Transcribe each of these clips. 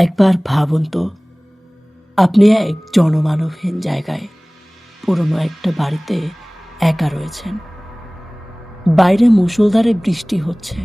একবার ভাবুন তো, আপনি এক জনমানবহীন জায়গায় পুরনো একটা বাড়িতে একা রয়েছেন। বাইরে মুষলধারে বৃষ্টি হচ্ছে।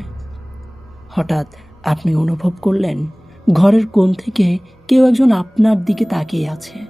হঠাৎ আপনি অনুভব করলেন, ঘরের কোণ থেকে কেউ একজন আপনার দিকে তাকিয়ে আছে।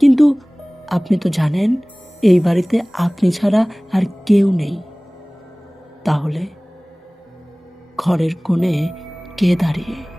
কিন্তু আপনি তো জানেন, এই বাড়িতে আপনি ছাড়া আর কেউ নেই। তাহলে ঘরের কোণে কে দাঁড়িয়ে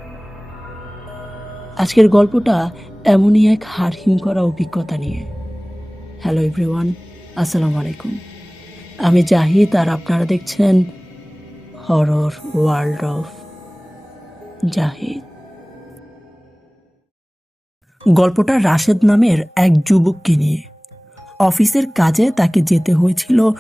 আজকের গল্পটা এমনই এক হারহিম করা অভিজ্ঞতা নিয়ে। হ্যালো এভরিওয়ান আসসালামু আলাইকুম। আমি জাহিদ আর আপনারা দেখছেন হরর ওয়ার্ল্ড অফ জাহিদ। গল্পটা রাশেদ নামের এক যুবককে নিয়ে। অফিসের কাজে তাকে যেতে হয়েছিল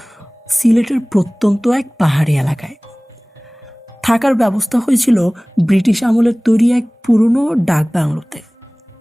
সিলেটের প্রত্যন্ত এক পাহাড়ি এলাকায়। থাকার ব্যবস্থা হয়েছিল ব্রিটিশ আমলের তৈরি এক পুরনো ডাক বাংলোতে।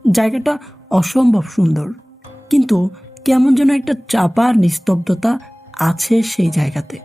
জায়গাটা অসম্ভব সুন্দর, কিন্তু কেমন যেন একটা চাপার নিস্তব্ধতা আছে সেই জায়গাতে।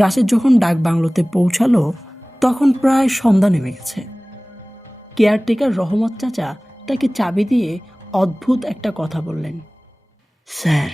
রাশেদ যখন ডাক বাংলোতে পৌঁছালো, তখন প্রায় সন্ধ্যা নেমে গেছে। কেয়ারটেকার রহমত চাচা তাকে চাবি দিয়ে অদ্ভুত একটা কথা বললেন, স্যার,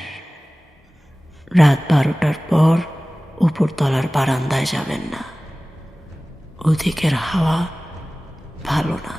রাত বারোটার পর উপরতলার বারান্দায় যাবেন না। ওদিকের হাওয়া ভালো না।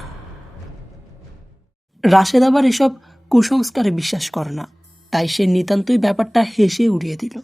রাশেদ আবার এসব কুসংস্কারে বিশ্বাস করে না। তাই সে নিতান্তই ব্যাপারটা হেসে উড়িয়ে দিল।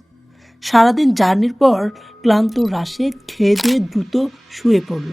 সারাদিন জার্নির পর ক্লান্ত রাশেদ খেয়ে দিয়ে দ্রুত শুয়ে পড়ল।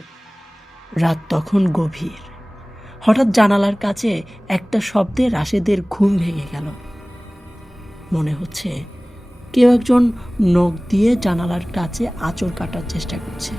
রাত তখন গভীর। হঠাৎ জানালার কাছে একটা শব্দে রাশেদের ঘুম ভেঙে গেল। মনে হচ্ছে কেউ একজন নখ দিয়ে জানালার কাছে আঁচড় কাটার চেষ্টা করছে।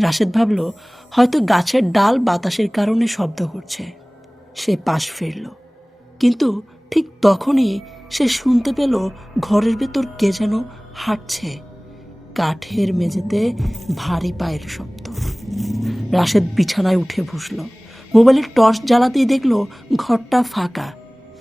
রাশেদ ভাবল, হয়তো গাছের ডাল বাতাসের কারণে শব্দ করছে। সে পাশ ফিরল। কিন্তু ঠিক তখনই সে শুনতে পেল ঘরের ভেতর কে যেন হাঁটছে। কাঠের মেঝেতে ভারী পায়ের শব্দ। রাশেদ বিছানায় উঠে বসল। মোবাইলের টর্চ জ্বালাতেই দেখল ঘরটা ফাঁকা।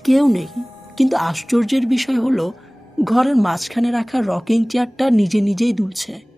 কেউ নেই। কিন্তু আশ্চর্যের বিষয় হলো, ঘরের মাঝখানে রাখা রকিং চেয়ারটা নিজে নিজেই দুলছে।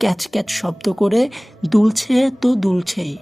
ক্যাচ ক্যাচ শব্দ করে দুলছে তো দুলছেই।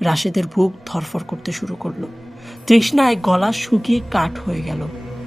রাশেদের বুক ধরফর করতে শুরু করল। তৃষ্ণায় গলা শুকিয়ে কাঠ হয়ে গেল।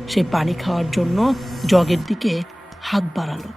সে পানি খাওয়ার জন্য জগের দিকে হাত বাড়ালো।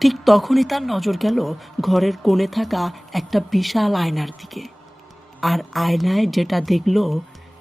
ঠিক তখনই তার নজর গেল ঘরের কোণে থাকা একটা বিশাল আয়নার দিকে। আর আয়নায় যেটা দেখল,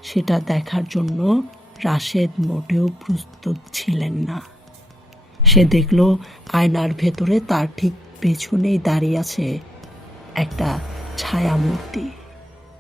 সেটা দেখার জন্য রাশেদ মোটেও প্রস্তুত ছিলেন না। সে দেখল আয়নার ভেতরে তার ঠিক পেছনেই দাঁড়িয়ে আছে একটা ছায়া মূর্তি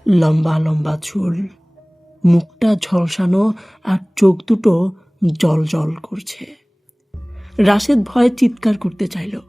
লম্বা লম্বা চুল, মুখটা ঝলসানো আর চোখ দুটো জল জল করছে। রাশেদ ভয়ে চিৎকার করতে চাইল,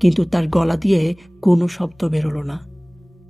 কিন্তু তার গলা দিয়ে কোনো শব্দ বেরোলো না।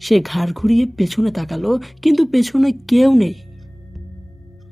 সে ঘাড় ঘুরিয়ে পেছনে তাকালো, কিন্তু পেছনে কেউ নেই।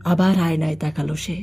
আবার আয়নায় তাকালো সে।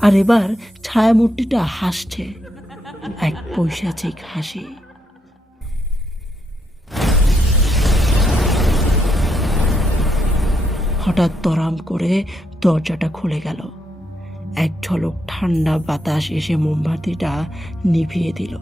আর এবার ছায়ামূর্তিটা হাসছে। এক পৈশাচিক হাসি। হঠাৎ তরাম করে দরজাটা খুলে গেল। এক ঝলক ঠান্ডা বাতাস এসে মোমবাতিটা নিভিয়ে দিল।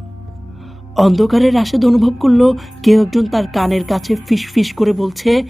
অন্ধকারে রাশেদ অনুভব করল, কেউ একজন তার কানের কাছে ফিস ফিস করে বলছে,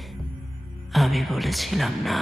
আমি বলেছিলাম না,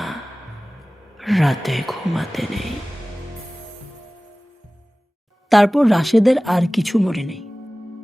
রাতে ঘুমাতে নেই। তারপর রাশেদের আর কিছু মনে নেই।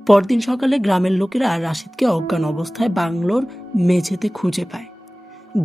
পরদিন সকালে গ্রামের লোকেরা রাশেদকে অজ্ঞান অবস্থায় বাংলোর মেঝেতে খুঁজে পায়।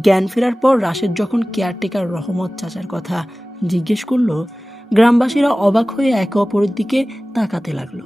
জ্ঞান ফেরার পর রাশেদ যখন কেয়ারটেকার রহমত চাচার কথা জিজ্ঞেস করল, গ্রামবাসীরা অবাক হয়ে একে অপরের দিকে তাকাতে লাগল।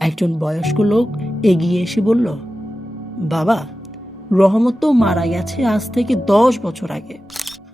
একজন বয়স্ক লোক এগিয়ে এসে বলল, বাবা, রহমত তো মারা গেছে আজ থেকে দশ বছর আগে।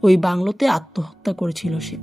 ওই বাংলোতে আত্মহত্যা করেছিল সে।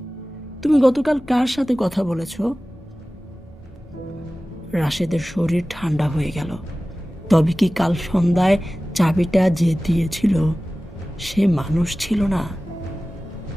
তুমি গতকাল কার সাথে কথা বলেছ? রাশেদের শরীর ঠান্ডা হয়ে গেল। তবে কি কাল সন্ধ্যায় চাবিটা যে দিয়েছিল সে মানুষ ছিল না।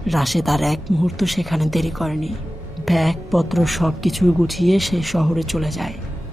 রাশেদ আর এক মুহূর্ত সেখানে দেরি করেনি। ব্যাগপত্র সব কিছু গুছিয়ে সে শহরে চলে যায়।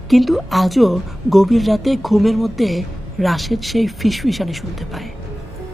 কিন্তু আজও গভীর রাতে ঘুমের মধ্যে রাশেদ সেই ফিসফিসানি শুনতে পায়।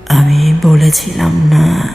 আমি বলেছিলাম না।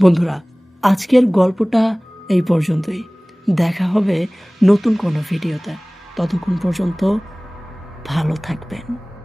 বন্ধুরা আজকের গল্পটা এই পর্যন্তই। দেখা হবে নতুন কোনো ভিডিওতে। ততক্ষণ পর্যন্ত ভালো থাকবেন।